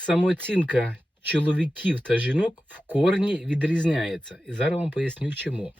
самооцінка чоловіків та жінок в корні відрізняється. І зараз вам поясню чому.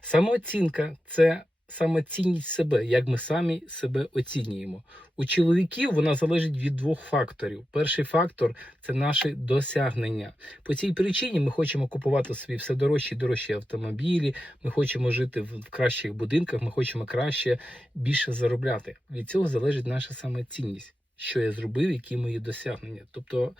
Самооцінка це самоцінність себе, як ми самі себе оцінюємо. У чоловіків вона залежить від двох факторів. Перший фактор це наші досягнення. По цій причині ми хочемо купувати собі все дорожчі і дорожчі автомобілі, ми хочемо жити в кращих будинках, ми хочемо краще більше заробляти. Від цього залежить наша самоцінність, що я зробив, які мої досягнення, тобто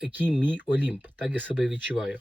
який мій Олімп, так я себе відчуваю.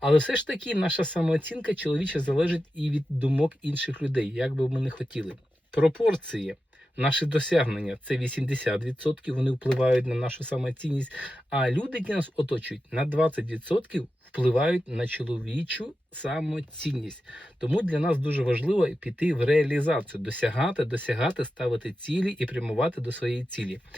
Але все ж таки наша самооцінка чоловіча залежить і від думок інших людей, як би ми не хотіли. Пропорції, наші досягнення це 80%, вони впливають на нашу самоцінність. А люди, які нас оточують, на 20% впливають на чоловічу самоцінність. Тому для нас дуже важливо піти в реалізацію, досягати, досягати, ставити цілі і прямувати до своєї цілі.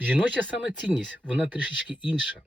Жіноча самоцінність, вона трішечки інша.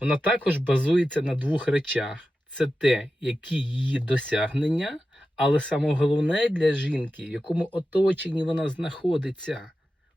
Вона також базується на двох речах: це те, які її досягнення, але саме головне для жінки, в якому оточенні вона знаходиться.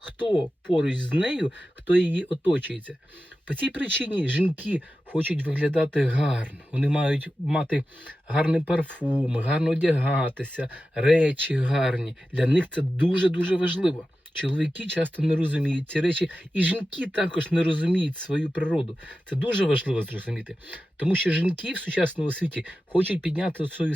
Хто поруч з нею, хто її оточується. По цій причині жінки хочуть виглядати гарно. Вони мають мати гарний парфум, гарно одягатися, речі гарні. Для них це дуже дуже важливо. Чоловіки часто не розуміють ці речі, і жінки також не розуміють свою природу. Це дуже важливо зрозуміти, тому що жінки в сучасному світі хочуть підняти свою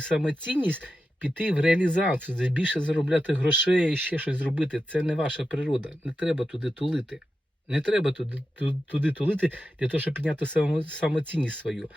самоцінність, піти в реалізацію, більше заробляти грошей, ще щось зробити. Це не ваша природа. Не треба туди тулити. Не треба туди, туди тулити для того, щоб підняти само- самоцінність свою.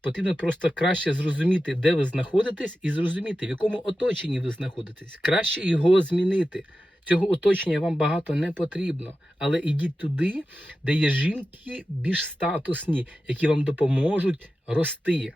Потрібно просто краще зрозуміти, де ви знаходитесь, і зрозуміти, в якому оточенні ви знаходитесь. Краще його змінити. Цього оточення вам багато не потрібно, але ідіть туди, де є жінки більш статусні, які вам допоможуть рости.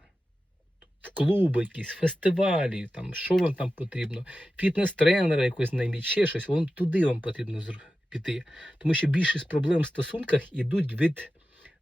В клуби, якісь фестивалі, там що вам там потрібно, фітнес-тренера якось найміть, ще щось. Вам туди вам потрібно піти. Тому що більшість проблем в стосунках ідуть від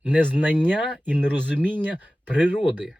незнання і нерозуміння природи.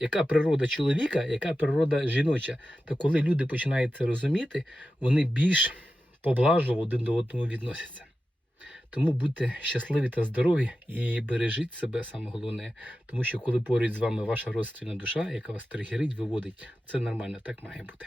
Яка природа чоловіка, яка природа жіноча. Та коли люди починають це розуміти, вони більш поблажливо один до одного відносяться. Тому будьте щасливі та здорові і бережіть себе саме головне. Тому що коли поруч з вами ваша родственна душа, яка вас тригерить, виводить, це нормально, так має бути.